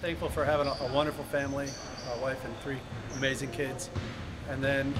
thankful for having a, a wonderful family, a wife and three amazing kids. And then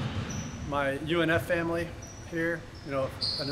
my UNF family here, you know, a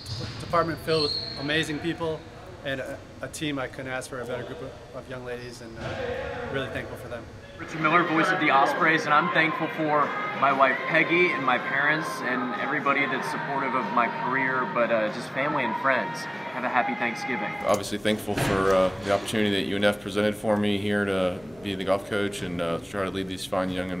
department filled with amazing people and a, a team I couldn't ask for a better group of, of young ladies and uh, really thankful for them. Richard Miller, voice of the Ospreys, and I'm thankful for my wife Peggy and my parents and everybody that's supportive of my career, but uh, just family and friends. Have a happy Thanksgiving. Obviously thankful for uh, the opportunity that UNF presented for me here to be the golf coach and uh, try to lead these fine young and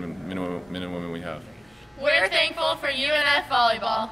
men men and women we have. We're thankful for UNF volleyball.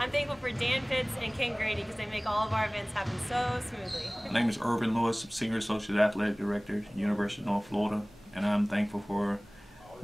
I'm thankful for Dan Pitts and Ken Grady because they make all of our events happen so smoothly. My name is Irvin Lewis, Senior Associate Athletic Director, University of North Florida, and I'm thankful for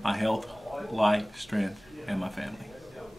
my health, life, strength, and my family.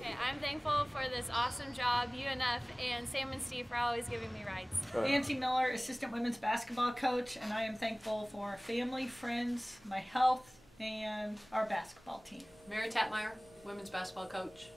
Okay, I'm thankful for this awesome job, UNF and Sam and Steve for always giving me rides. Nancy Miller, assistant women's basketball coach, and I am thankful for family, friends, my health, and our basketball team. Mary Tappmeyer, women's basketball coach,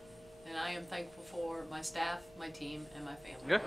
and I am thankful for my staff, my team, and my family.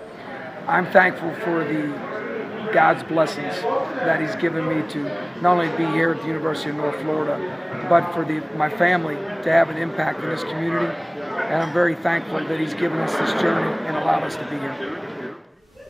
I'm thankful for the God's blessings that He's given me to not only be here at the University of North Florida, but for the, my family to have an impact in this community. And I'm very thankful that He's given us this journey and allowed us to be here.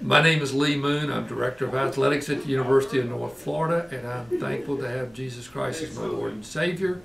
My name is Lee Moon. I'm Director of Athletics at the University of North Florida, and I'm thankful to have Jesus Christ as my Lord and Savior.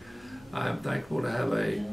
I'm thankful to have a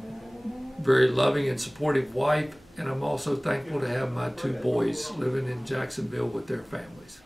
very loving and supportive wife, and I'm also thankful to have my two boys living in Jacksonville with their families.